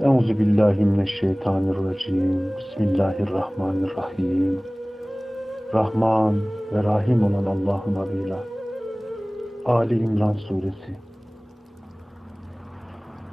Euzu billahi mineşşeytanirracim. Bismillahirrahmanirrahim. Rahman ve Rahim olan Allah'ın adıyla. Ali İmran suresi.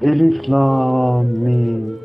Elif Lam Mim.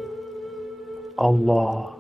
Allah.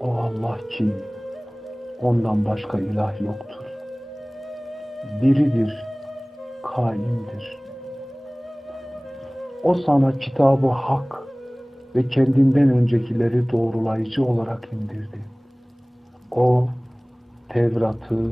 O Allah ki ondan başka ilah yoktur. Diridir, kaimdir. O sana kitabı hak ve kendinden öncekileri doğrulayıcı olarak indirdi. O Tevrat'ı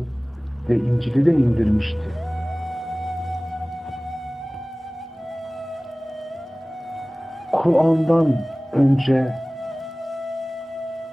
ve İncil'i de indirmişti. Kur'an'dan önce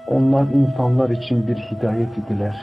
onlar insanlar için bir hidayet idiler.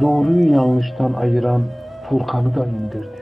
Doğruyu yanlıştan ayıran Furkan'ı da indirdi.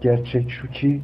Gerçek şu ki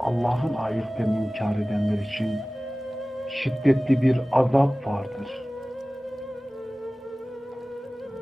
Allah'ın ayetlerini inkar edenler için şiddetli bir azap vardır.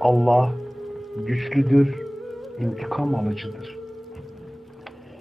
Allah güçlüdür, intikam alıcıdır.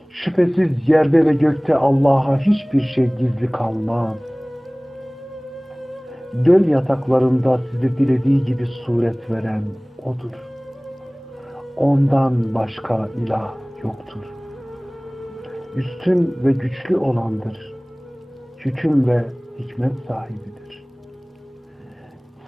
Şüphesiz yerde ve gökte Allah'a hiçbir şey gizli kalmaz. Döl yataklarında size dilediği gibi suret veren O'dur. Ondan başka ilah yoktur. Üstün ve güçlü olandır. Hüküm ve hikmet sahibidir.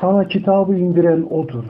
Sana kitabı indiren O'dur.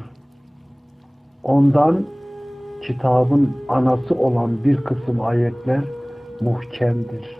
Ondan kitabın anası olan bir kısım ayetler muhkemdir.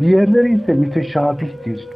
Diğerleri ise müteşabihtir.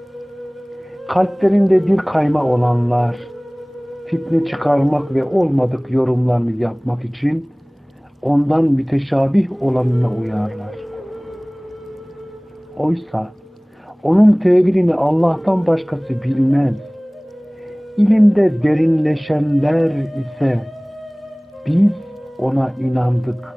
Kalplerinde bir kayma olanlar, fitne çıkarmak ve olmadık yorumlarını yapmak için ondan müteşabih olanına uyarlar. Oysa onun tevilini Allah'tan başkası bilmez. İlimde derinleşenler ise biz ona inandık.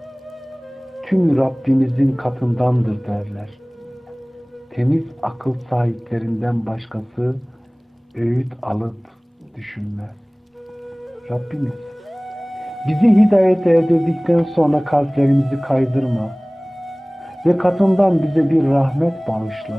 Tüm Rabbimizin katındandır derler. Temiz akıl sahiplerinden başkası öğüt alıp düşünmez. Rabbimiz bizi hidayete erdirdikten sonra kalplerimizi kaydırma ve katından bize bir rahmet bağışla.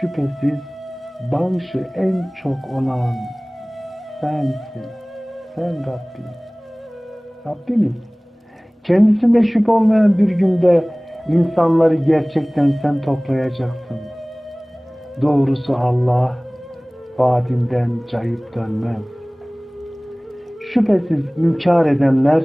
Şüphesiz bağışı en çok olan sensin. Sen Rabbimiz. Rabbimiz kendisinde şüphe olmayan bir günde insanları gerçekten sen toplayacaksın. Doğrusu Allah vaadinden cayıp dönmez. Şüphesiz inkar edenler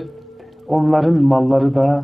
onların malları da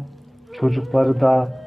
çocukları da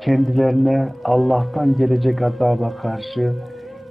kendilerine Allah'tan gelecek azaba karşı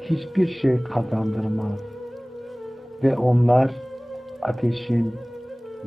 hiçbir şey kazandırmaz. Ve onlar ateşin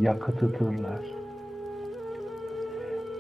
yakıtıdırlar.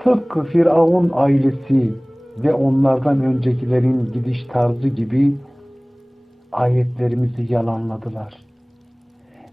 Tıpkı Firavun ailesi ve onlardan öncekilerin gidiş tarzı gibi ayetlerimizi yalanladılar.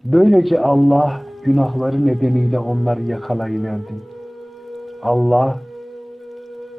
Böylece Allah günahları nedeniyle onları yakalayıverdi. Allah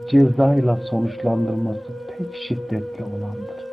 cezayla sonuçlandırması pek şiddetli olandır.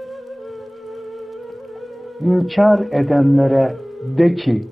İnkar edenlere de ki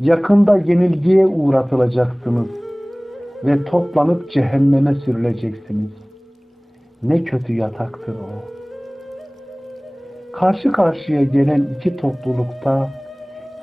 yakında yenilgiye uğratılacaksınız ve toplanıp cehenneme sürüleceksiniz. Ne kötü yataktır o. Karşı karşıya gelen iki toplulukta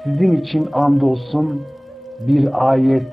sizin için andolsun bir ayet,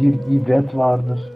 bir ibret vardır.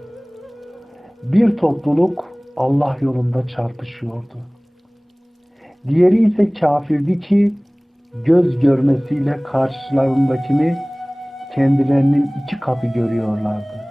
Bir topluluk Allah yolunda çarpışıyordu. Diğeri ise kafirdi ki göz görmesiyle karşılarındakini kendilerinin iki katı görüyorlardı.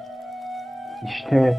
İşte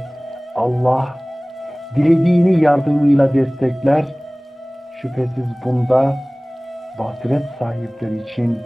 Allah dilediğini yardımıyla destekler. Şüphesiz bunda basiret sahipleri için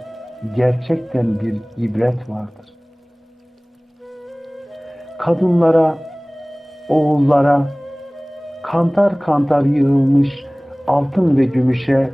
gerçekten bir ibret vardır. Kadınlara, oğullara, kantar kantar yığılmış altın ve gümüşe,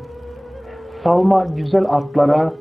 salma güzel atlara,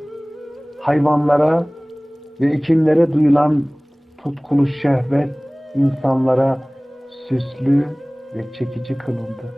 hayvanlara ve ekinlere duyulan tutkulu şehvet insanlara süslü ve çekici kılındı.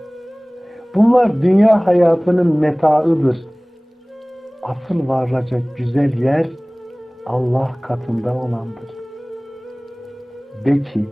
Bunlar dünya hayatının metaıdır. Asıl varılacak güzel yer Allah katında olandır. De ki,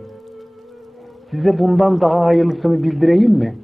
size bundan daha hayırlısını bildireyim mi?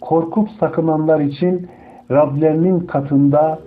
korkup sakınanlar için Rablerinin katında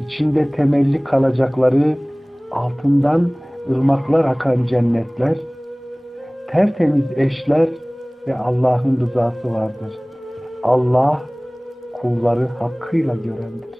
içinde temelli kalacakları altından ırmaklar akan cennetler, tertemiz eşler ve Allah'ın rızası vardır. Allah kulları hakkıyla görendir.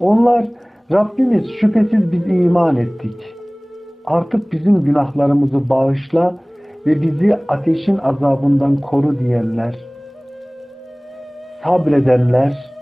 Onlar Rabbimiz şüphesiz biz iman ettik. Artık bizim günahlarımızı bağışla ve bizi ateşin azabından koru diyenler, sabredenler,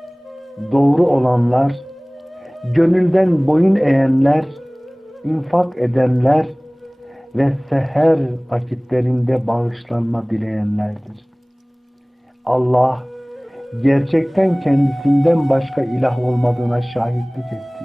doğru olanlar, gönülden boyun eğenler, infak edenler ve seher vakitlerinde bağışlanma dileyenlerdir. Allah gerçekten kendisinden başka ilah olmadığına şahitlik etti.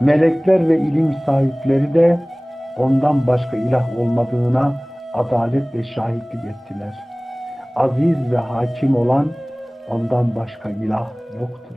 Melekler ve ilim sahipleri de ondan başka ilah olmadığına adaletle şahitlik ettiler. Aziz ve hakim olan ondan başka ilah yoktur.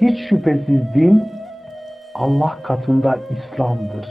Hiç şüphesiz din Allah katında İslam'dır.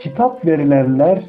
Kitap verilenler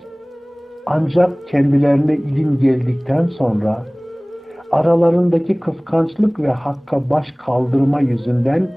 ancak kendilerine ilim geldikten sonra aralarındaki kıskançlık ve hakka baş kaldırma yüzünden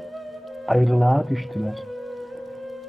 ayrılığa düştüler.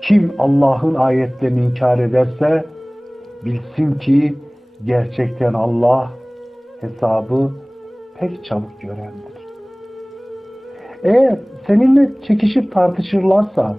Kim Allah'ın ayetlerini inkar ederse bilsin ki gerçekten Allah hesabı pek çabuk görendir. Eğer seninle çekişip tartışırlarsa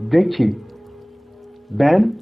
de ki ben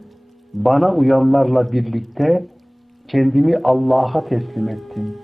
bana uyanlarla birlikte kendimi Allah'a teslim ettim.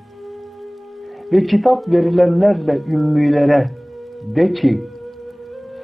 Ve kitap verilenlerle ümmilere de ki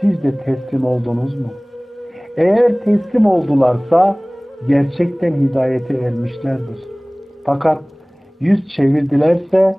siz de teslim oldunuz mu? Eğer teslim oldularsa gerçekten hidayete ermişlerdir. Fakat yüz çevirdilerse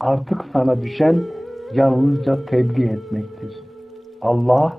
artık sana düşen yalnızca tebliğ etmektir. Allah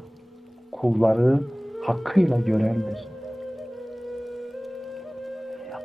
kulları hakkıyla görendir.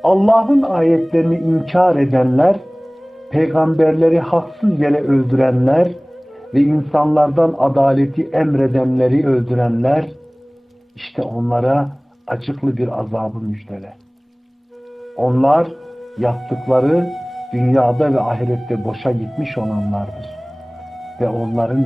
Allah'ın ayetlerini inkar edenler, peygamberleri haksız yere öldürenler ve insanlardan adaleti emredenleri öldürenler, işte onlara acıklı bir azabı müjdele. Onlar yaptıkları dünyada ve ahirette boşa gitmiş olanlardır. Ve onların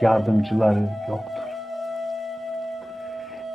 yardımcıları yoktur.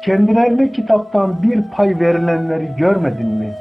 Kendilerine kitaptan bir pay verilenleri görmedin mi?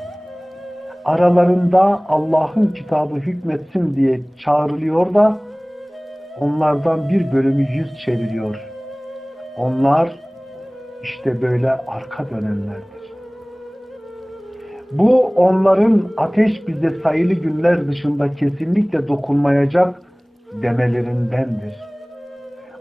Aralarında Allah'ın kitabı hükmetsin diye çağrılıyor da onlardan bir bölümü yüz çeviriyor. Onlar işte böyle arka dönenlerdir. Bu onların ateş bize sayılı günler dışında kesinlikle dokunmayacak demelerindendir.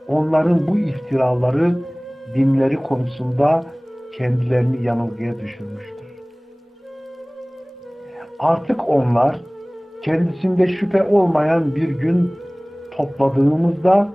Onların bu iftiraları dinleri konusunda kendilerini yanılgıya düşürmüştür. Artık onlar kendisinde şüphe olmayan bir gün topladığımızda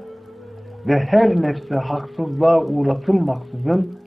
ve her nefse haksızlığa uğratılmaksızın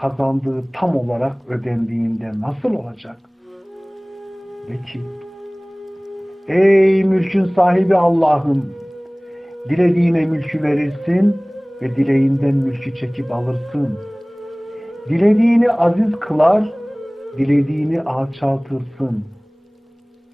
kazandığı tam olarak ödendiğinde nasıl olacak? De ki, ey mülkün sahibi Allah'ım, dilediğine mülkü verirsin ve dileğinden mülkü çekip alırsın. Dilediğini aziz kılar, dilediğini alçaltırsın.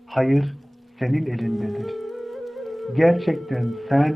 Hayır senin elindedir. Gerçekten sen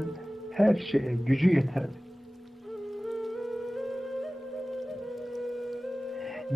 her şeye gücü yeter.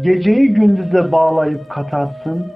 Geceyi gündüze bağlayıp katarsın,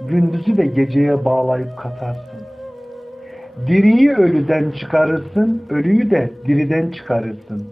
gündüzü de geceye bağlayıp katarsın. Diriyi ölüden çıkarırsın, ölüyü de diriden çıkarırsın.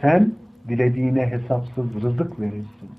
Sen dilediğine hesapsız rızık verirsin.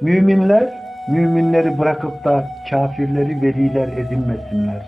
Müminler, müminleri bırakıp da kafirleri veliler edinmesinler.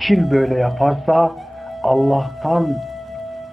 Kim böyle yaparsa Allah'tan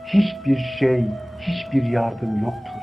hiçbir şey, hiçbir yardım yoktur.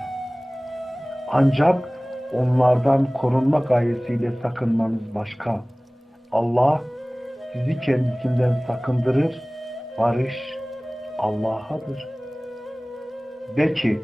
Ancak onlardan korunma gayesiyle sakınmanız başka. Allah sizi kendisinden sakındırır, barış Allah'adır. De ki,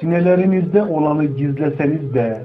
sinelerinizde olanı gizleseniz de,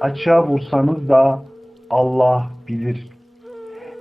açığa vursanız da Allah bilir.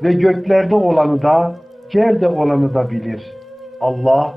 Ve göklerde olanı da, yerde olanı da bilir. Allah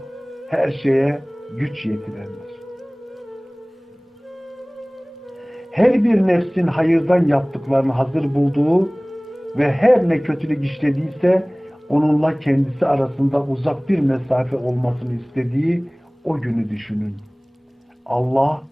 her şeye güç yetirendir. Her bir nefsin hayırdan yaptıklarını hazır bulduğu ve her ne kötülük işlediyse onunla kendisi arasında uzak bir mesafe olmasını istediği o günü düşünün. Allah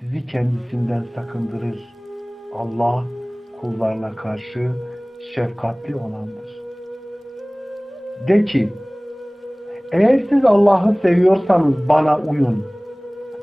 sizi kendisinden sakındırır. Allah kullarına karşı şefkatli olandır. De ki, eğer siz Allah'ı seviyorsanız bana uyun.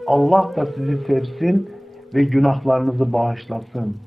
Allah da sizi sevsin ve günahlarınızı bağışlasın.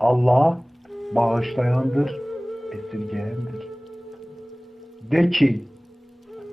Allah bağışlayandır, esirgeyendir. De ki,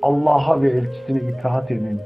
Allah'a ve elçisine itaat edin.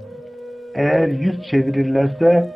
Eğer yüz çevirirlerse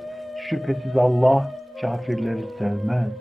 şüphesiz Allah kafirleri sevmez.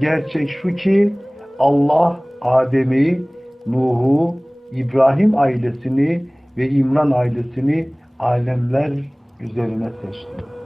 Gerçek şu ki Allah Adem'i, Nuh'u, İbrahim ailesini ve İmran ailesini alemler üzerine seçti.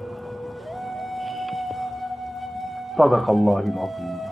Sadakallahül azim.